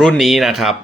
รุ่นนี้นะครับ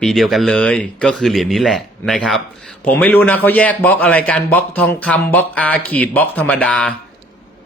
ปีเดียวกันเลยก็คือเหรียญนี้แหละนะครับ ผมไม่รู้นะเขาแยกบล็อกอะไรกันบล็อกทองคำบล็อกอาขีดบล็อกธรรมดา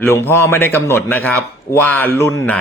หลวงพ่อไม่ได้กำหนดนะครับ ว่ารุ่นไหน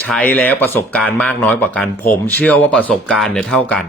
ใช้แล้วประสบการณ์มากน้อยกว่ากัน ผมเชื่อว่าประสบการณ์เนี่ยเท่ากัน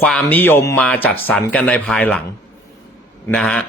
ความนิยมมาจัดสรรกันในภายหลังนะฮะ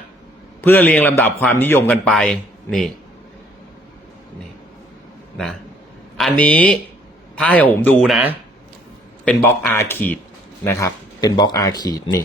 เพื่อเรียงลำดับความนิยมกันไปนี่นี่นะอันนี้ถ้าให้ผมดูนะ เป็นบล็อกอาขีดนะครับ เป็นบล็อกอาขีดนี่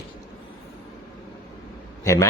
เห็นไหม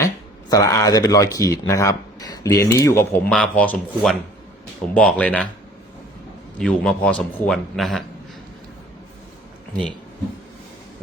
สระอาจะเป็นรอยขีดนะครับ เหรียญนี้อยู่กับผมมาพอสมควร ผมบอกเลยนะ อยู่มาพอสมควรนะฮะ นี่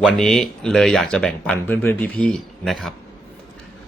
วันนี้เลยอยากจะแบ่งปันเพื่อนๆพี่ๆนะครับ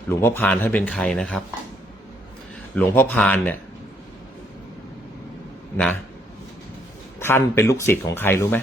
หลวงพ่อพานท่านเป็นใครนะครับ หลวงพ่อพานเนี่ย นะ ท่านเป็นลูกศิษย์ของใครรู้ไหม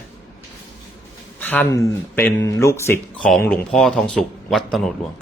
ท่านเป็นลูกศิษย์ของหลวงพ่อทองสุขวัดตโนดหลวง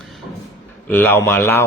เรามาเล่า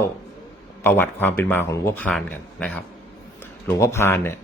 ประวัติความเป็นมาของหลวงพ่อพานกันนะครับ หลวงพ่อพานเนี่ย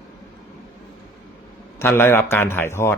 ท่านได้รับการถ่ายทอด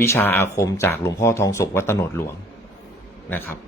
วิชาอาคมจากหลวงพ่อทองสุขวัดตโนดหลวงนะครับ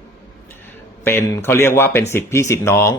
เป็นเขาเรียกว่าเป็นสิทธิพี่สิทธิน้อง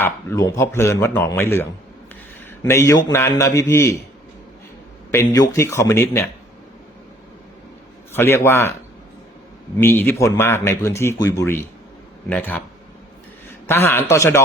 กับหลวงพ่อเพลินวัดหนองไม้เหลือง ในยุคนั้นนะพี่ๆเป็นยุคที่คอมมิวนิสต์เนี่ยเขาเรียกว่า มีอิทธิพลมากในพื้นที่กุยบุรีนะครับ ทหารตชด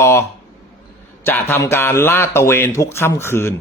จะทำการลาดตระเวนทุกค่ำคืน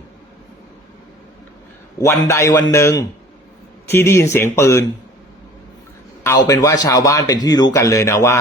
วันใดวันหนึ่งที่ได้ยินเสียงปืน เอาเป็นว่าชาวบ้านเป็นที่รู้กันเลยนะว่า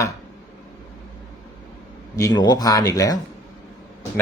ยิงหลวงพ่อพานอีกแล้ว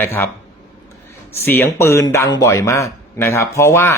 นะครับ เสียงปืนดังบ่อยมากนะครับ เพราะว่า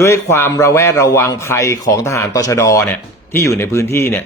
ด้วยความระแวดระวังภัยของทหารตชดเนี่ย ที่อยู่ในพื้นที่เนี่ย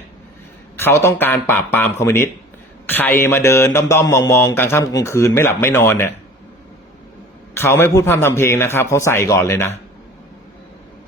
เขาต้องการปราบปรามคอมมิวนิสต์ใครมาเดินด้อมๆมองๆกลางค่ำกลางคืนไม่หลับไม่นอนเนี่ยเขาไม่พูดพร่ำทำเพลงนะครับเขาใส่ก่อนเลยนะ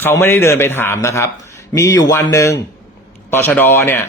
เขาไม่ได้เดินไปถามนะครับ มีอยู่วันหนึ่งตชดเนี่ย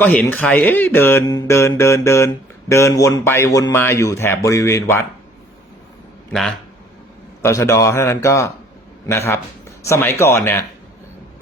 ก็เห็นใคร เอ๊ะเดินเดินเดินเดิน เดินวนไปวนมาอยู่แถบบริเวณวัด นะตชดเท่านั้นก็นะครับ สมัยก่อนเนี่ย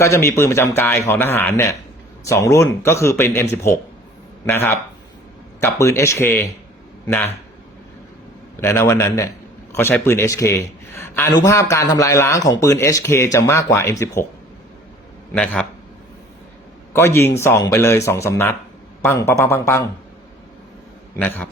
ก็จะมีปืนประจำกายของทหารเนี่ยสองรุ่นก็คือเป็น M16 นะครับ กับปืน HK นะ และในวันนั้นเนี่ยเขาใช้ปืน HK อนุภาพการทำลายล้างของปืน HK จะมากกว่า M16 นะครับ ก็ยิงส่องไปเลยสองสำนัด ปั้งปังปังปังปังนะครับ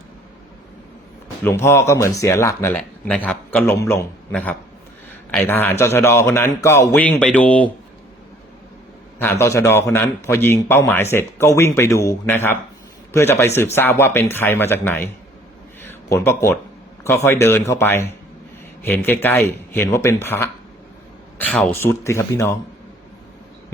หลวงพ่อก็เหมือนเสียหลักนั่นแหละนะครับ ก็ล้มลงนะครับ ไอทหารจชดคนนั้นก็วิ่งไปดู ทหารตชดคนนั้น พอยิงเป้าหมายเสร็จก็วิ่งไปดูนะครับ เพื่อจะไปสืบทราบว่าเป็นใครมาจากไหน ผลปรากฏค่อยๆเดินเข้าไป เห็นใกล้ๆ เห็นว่าเป็นพระเข่าสุดสิครับพี่น้อง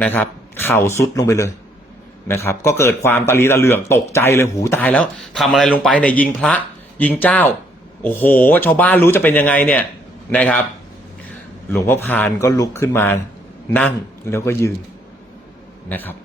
นะครับ เข่าสุดลงไปเลยนะครับ ก็เกิดความตะลีตะเหลืองตกใจเลยหูตายแล้วทำอะไรลงไปเนี่ยยิงพระ ยิงเจ้า โอ้โห ชาวบ้านรู้จะเป็นยังไงเนี่ยนะครับ หลวงพ่อพานก็ลุกขึ้นมานั่งแล้วก็ยืน นะครับ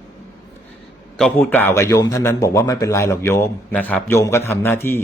ก็พูดกล่าวกับโยมท่านนั้นบอกว่าไม่เป็นไรหรอกโยมนะครับ โยมก็ทำหน้าที่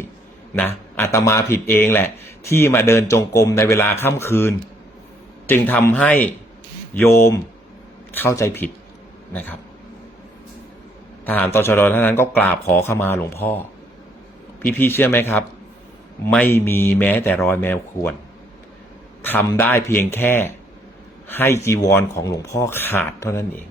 นะอาตมาผิดเองแหละ ที่มาเดินจงกรมในเวลาค่ำคืน จึงทำให้โยมเข้าใจผิดนะครับทหารตชดท่านนั้นก็กราบขอขมาหลวงพ่อ พี่ๆเชื่อไหมครับ ไม่มีแม้แต่รอยแมวควรทำได้เพียงแค่ให้จีวรของหลวงพ่อขาดเท่านั้นเอง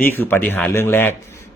นี่คือปฏิหารเรื่องแรก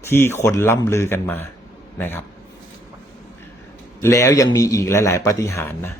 ที่คนล่ำลือกันมานะครับ แล้วยังมีอีกหลาย ๆ ปฏิหารนะ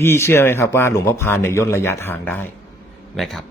พี่ๆเชื่อไหมครับว่าหลวงพ่อพานเนี่ยย่นระยะทางได้นะครับ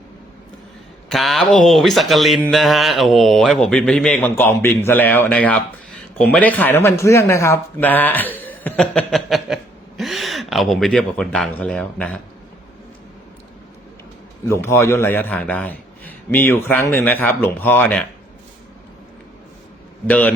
ครับโอ้โหวิสักกลินนะฮะโอ้โหให้ผมบินไปที่เมฆมังกรบินซะแล้วนะครับ ผมไม่ได้ขายน้ำมันเครื่องนะครับนะฮะเอาผมไปเทียบกับคนดังซะแล้วนะฮะหลวงพ่อย่นระยะทางได้ มีอยู่ครั้งหนึ่งนะครับ หลวงพ่อเนี่ย เดิน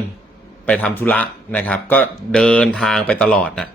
ไปทำธุระนะครับ ก็เดินทางไปตลอดนะ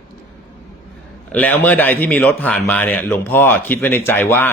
แล้วเมื่อใดที่มีรถผ่านมาเนี่ย หลวงพ่อคิดไว้ในใจว่า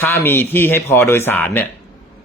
ถ้ามีที่ให้พอโดยสารเนี่ย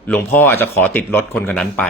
หลวงพ่อจะขอติดรถคนคนนั้นไป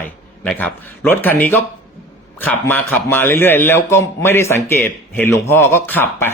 นะครับ รถคันนี้ก็ขับมาขับมาเรื่อยๆ แล้วก็ไม่ได้สังเกตเห็นหลวงพ่อก็ขับไป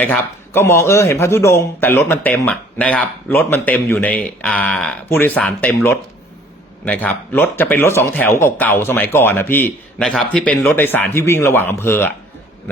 นะครับก็มองเออเห็นพระธุดงแต่รถมันเต็มอะนะครับรถมันเต็มอยู่ในอ่าผู้โดยสารเต็มรถนะครับรถจะเป็นรถสองแถวเก่าๆสมัยก่อนนะพี่นะครับที่เป็นรถโดยสารที่วิ่งระหว่างอำเภออะ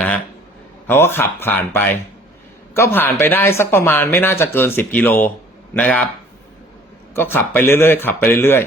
นะฮะเขาก็ขับผ่านไป ก็ผ่านไปได้สักประมาณไม่น่าจะเกินสิบกิโลนะครับ ก็ขับไปเรื่อยๆขับไปเรื่อย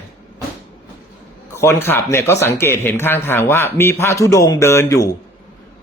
ๆ คนขับเนี่ยก็สังเกตเห็นข้างทางว่ามีพระธุดงเดินอยู่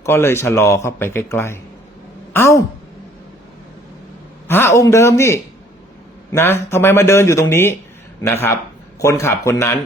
ก็เลยชะลอเข้าไปใกล้ ๆ เอ้าพระองค์เดิมนี่นะทำไมมาเดินอยู่ตรงนี้นะครับ คนขับคนนั้น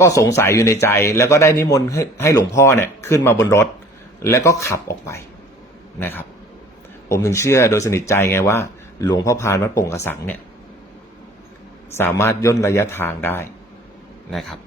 ก็สงสัยอยู่ในใจ แล้วก็ได้นิมนต์ให้ให้หลวงพ่อเนี่ยขึ้นมาบนรถ แล้วก็ขับออกไปนะครับ ผมถึงเชื่อโดยสนิทใจไงว่า หลวงพ่อพานวัดโป่งกระสังเนี่ย สามารถย่นระยะทางได้นะครับ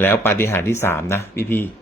แล้วปาฏิหาริย์ที่สามนะพี่พี่ๆ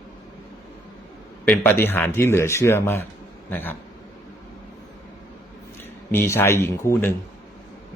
เป็นปฏิหารที่เหลือเชื่อมากนะครับ มีชายหญิงคู่หนึ่ง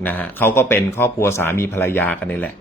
นะฮะเขาก็เป็นครอบครัวสามีภรรยากันนี่แหละ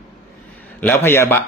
แล้วพยาบาล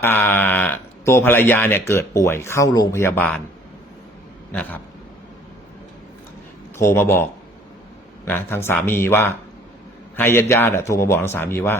ตัวภรรยาเนี่ยเกิดป่วยเข้าโรงพยาบาลนะครับ โทรมาบอกนะทางสามีว่าให้ญาติญาติๆโทรมาบอกทางสามีว่า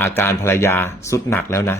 อาการภรรยาสุดหนักแล้วนะ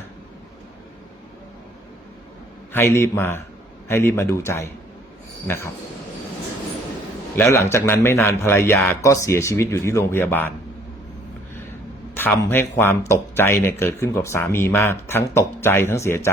ให้รีบมา ให้รีบมาดูใจ นะครับ แล้วหลังจากนั้นไม่นานภรรยาก็เสียชีวิตอยู่ที่โรงพยาบาลทำให้ความตกใจเนี่ยเกิดขึ้นกับสามีมาก ทั้งตกใจทั้งเสียใจ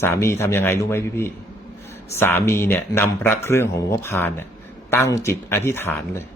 สามีทำยังไงรู้ไหมพี่พี่ๆสามีเนี่ยนำพระเครื่องของหลวงพ่อพานเนี่ยตั้งจิตอธิษฐานเลย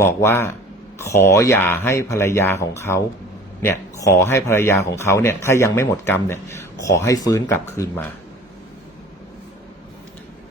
บอกว่าขออย่าให้ภรรยาของเขาเนี่ยขอให้ภรรยาของเขาเนี่ยถ้ายังไม่หมดกรรมเนี่ยขอให้ฟื้นกลับคืนมา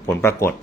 ผลปรากฏ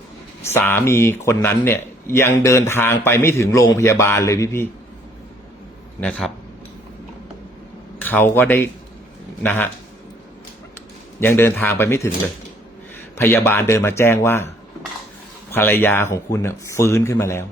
สามีคนนั้นเนี่ยยังเดินทางไปไม่ถึงโรงพยาบาลเลยพี่ๆนะครับเขาก็ได้นะฮะยังเดินทางไปไม่ถึงเลย พยาบาลเดินมาแจ้งว่า ภรรยาของคุณน่ะฟื้นขึ้นมาแล้ว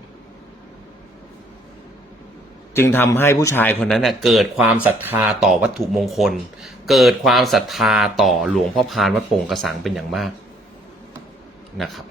จึงทำให้ผู้ชายคนนั้นน่ะเกิดความศรัทธาต่อวัตถุมงคล เกิดความศรัทธาต่อหลวงพ่อพานวัดโป่งกระสังเป็นอย่างมาก นะครับ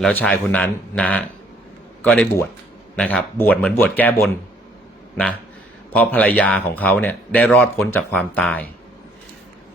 แล้วชายคนนั้นนะฮะก็ได้บวชนะครับ บวชเหมือนบวชแก้บนนะเพราะภรรยาของเขาเนี่ยได้รอดพ้นจากความตาย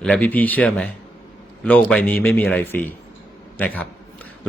แล้วพี่ๆเชื่อไหมโลกใบนี้ไม่มีอะไรฟรีนะครับ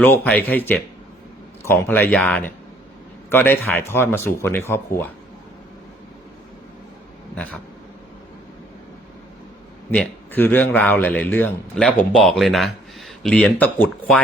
โรคภัยไข้เจ็บของภรรยาเนี่ย ก็ได้ถ่ายทอดมาสู่คนในครอบครัวนะครับ เนี่ยคือเรื่องราวหลาย ๆ เรื่อง แล้วผมบอกเลยนะ เหรียญตะกุดไขว้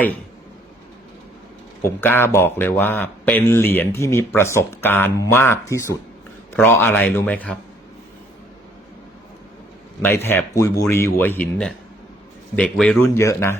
ผมกล้าบอกเลยว่า เป็นเหรียญที่มีประสบการณ์มากที่สุด เพราะอะไรรู้ไหมครับ ในแถบกุยบุรีหัวหินเนี่ย เด็กวัยรุ่นเยอะนะ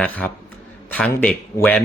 นะครับ ทั้งเด็กแว้น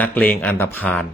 นักเลงอันธพาล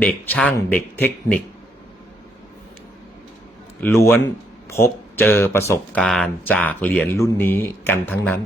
เด็กช่างเด็กเทคนิค ล้วนพบเจอประสบการณ์จากเหรียญรุ่นนี้กันทั้งนั้น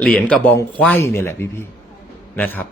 เหรียญกระบองไขว้เนี่ยแหละพี่ๆนะครับ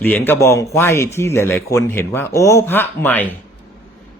เหรียญกระบองไขว้ที่หลาย ๆ คนเห็นว่า โอ้พระใหม่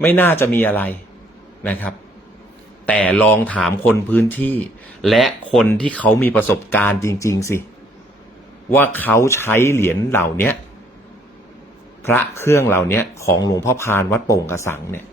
ไม่น่าจะมีอะไรนะครับ แต่ลองถามคนพื้นที่ และคนที่เขามีประสบการณ์จริง ๆ สิ ว่าเขาใช้เหรียญเหล่านี้พระเครื่องเหล่านี้ของหลวงพ่อพานวัดโป่งกระสังเนี่ย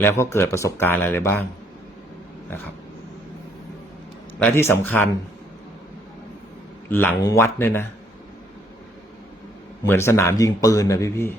แล้วก็เกิดประสบการณ์อะไรบ้างนะครับ และที่สำคัญ หลังวัดเนี่ยนะ เหมือนสนามยิงปืนนะพี่พี่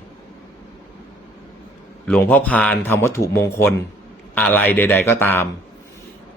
หลวงพ่อพานทำวัตถุมงคลอะไรใด ๆ ก็ตาม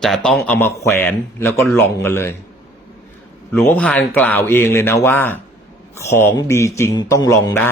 จะต้องเอามาแขวนแล้วก็ลองกันเลย หลวงพ่อพานกล่าวเองเลยนะว่า ของดีจริงต้องลองได้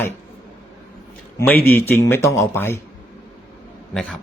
ไม่ดีจริงไม่ต้องเอาไปนะครับ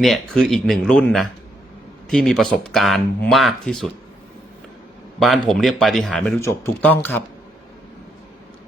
เนี่ยคืออีกหนึ่งรุ่นนะ ที่มีประสบการณ์มากที่สุด บ้านผมเรียกปาฏิหาริย์ไม่รู้จบถูกต้องครับ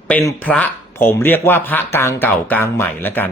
เป็นพระผมเรียกว่าพระกลางเก่ากลางใหม่แล้วกัน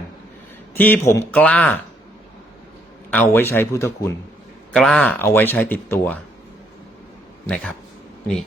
ที่ผมกล้า เอาไว้ใช้พุทธคุณ กล้าเอาไว้ใช้ติดตัวนะครับ นี่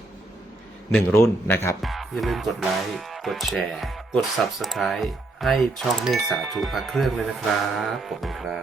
หนึ่งรุ่นนะครับ อย่าลืมกดไลค์กดแชร์ กด Subscribe ให้ช่องเมฆสาธุพระเครื่องเลยนะครับขอบคุณครั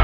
บ